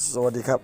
สวัสดีครับ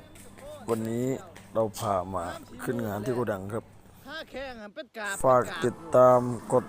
วันนี้เราพามาขึ้นงานที่โกดังครับห้าแข้งอะเป็นกาบฝากเป็นติบดตามกด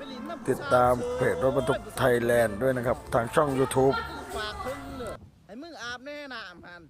ติดตามเพจรถบรรทุกไทยแลนด์ด้วยนะครับ ทางช่อง YouTube ฝากถึงเด้อให้มึงอาบแน่น้ำหัน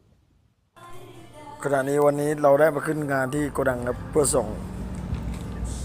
ขณะนี้วันนี้เราได้มาขึ้นงานที่โกดังครับเพื่อส่ง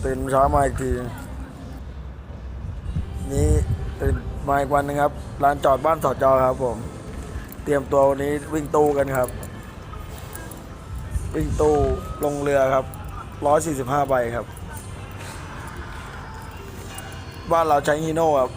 ตื่นเช้ามาอีกที นี้ตื่นมาอีกวันหนึงครับลานจอดบ้านสอจอครับผม เตรียมตัววันนี้วิ่งตู้กันครับ วิ่งตู้ลงเรือครับ 145 ใบครับ บ้านเราใช้ฮีโน่ครับ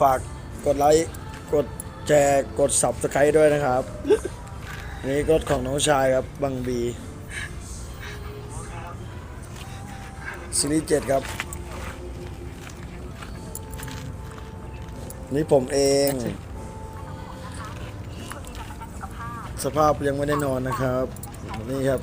ฝากกดไลค์ กดแชร์กด subscribe ด้วยนะครับนนี้รถของน้องชายครับบังบีซีรีส์7ครับ นี่ผมเอง สภาพยังไม่ได้นอนนะครับ นี่ครับ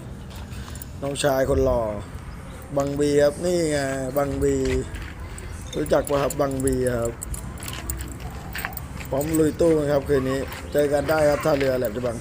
น้องชายคนหล่อบังบีครับนี่ไงบังบี รู้จักป่ะครับบังบีครับพร้อมลุยตู้กันครับคืนนี้ เจอกันได้ครับท่าเรือแหลมจะบัง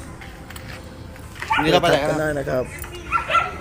นี่เราไปไหนทักันได้นะครับ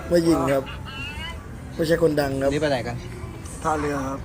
ไม่ยิงครับ ไม่ใช่คนดังครับนี่ไปไหนกัน ท่าเรือครับ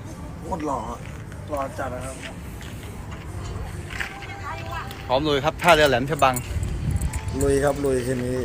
โคตรหล่อหล่อจัดนะครับ พร้อมลุยครับท่าเรือแหลมฉบัง ลุยครับลุยคืนนี้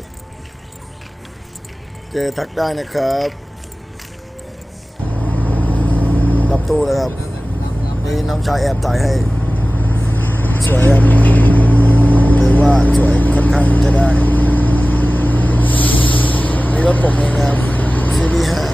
เจอทักได้นะครับ รับตู้เลยครับนี่น้องชายแอบถ่ายให้ สวยครับถือว่าสวยค่อนข้างจะได้นี่รถผมเองนะครับซีรีห้า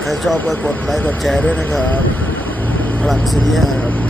ใครชอบก็กดไลค์กดแชร์ด้วยนะครับพลังซีรีห้าครับ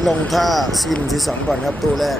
นี้ลงท่าซีนที่สองก่อนครับตัวแรก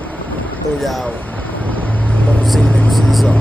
ตัวยาวลงซีหนึ่งซีสอง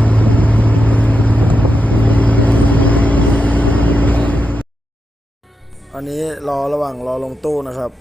อันนี้รอระหว่างรอลงตู้นะครับ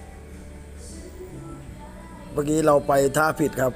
เมื่อกี้เราไปท่าผิดครับ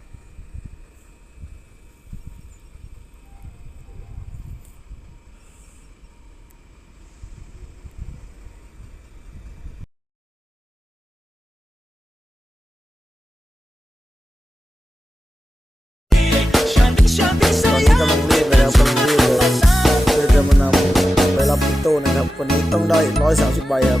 ตู้นะครับ วันนี้ต้องได้ 130ใบครับ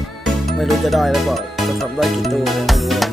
ไม่รู้จะได้หรือเปล่า จะทำได้กี่ตู้นี่ยไม่รู้เลย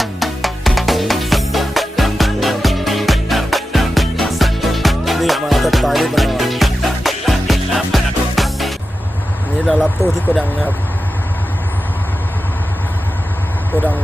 รีบมาจะตายรีบมานอนนี้เรารับตู้ที่โกดังนะครับ โกดัง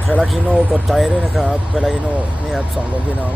ไทรักฮิโนกดใจด้วยนะครับไทรักฮิโนนี่ครับสองคนพี่น้อง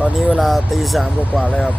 ตอนนี้เวลาตีสามกว่าแล้วครับ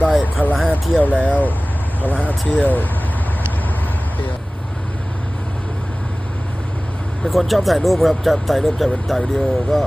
ได้คันละห้าเที่ยวแล้วคันละห้าเที่ยวเป็นคนชอบถ่ายรูปครับจะถ่ายรูปจะเป็นถ่ายวิดีโอก็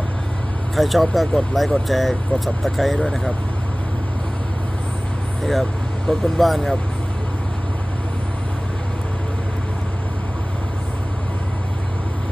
ใครชอบก็กดไลค์กดแชร์กดสับตะไคร้ด้วยนะครับนี่ครับรถบนบ้านครับ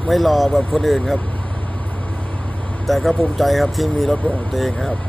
ไม่รอแบบคนอื่นครับ แต่ก็ภูมิใจครับที่มีรถของตัวเองครับ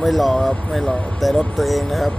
ไม่รอครับไม่รอแต่รถตัวเองนะครับ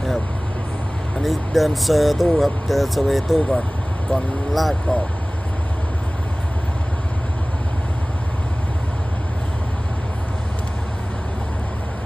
นี่ครับอันนี้เดินเซอร์ตู้ครับเจอเซอร์เวตู้ก่อนก่อนลากออก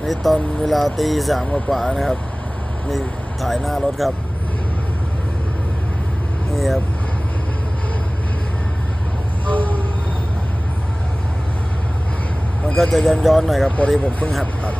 นี่ตอนเวลาตีสามกว่าๆนะครับ นี่ถ่ายหน้ารถครับ นี่ครับ มัน ก็จะย้อนๆหน่อยครับพอดีผมเพิ่งหัดตัด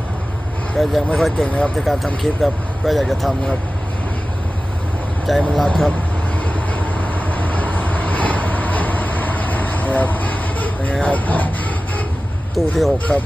ก็ยังไม่ค่อยเก่งนะครับในการทำคลิปครับ ก็อยากจะทำครับ ใจมันรักครับนะครับนไงครับตู้ที่หกครับ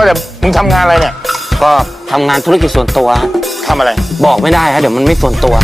ว่าแต่มึงทำงานอะไรเนี่ย ก็ทำงานธุรกิจส่วนตัวฮะทำอะไร บอกไม่ได้ฮะเดี๋ยวมันไม่ส่วนตัว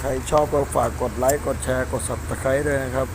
ใครชอบก็ฝากกดไลค์ กดแชร์ กด subscribe ด้วยนะครับ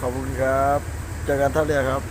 ขอบคุณครับ เจอกันท่าเรือครับ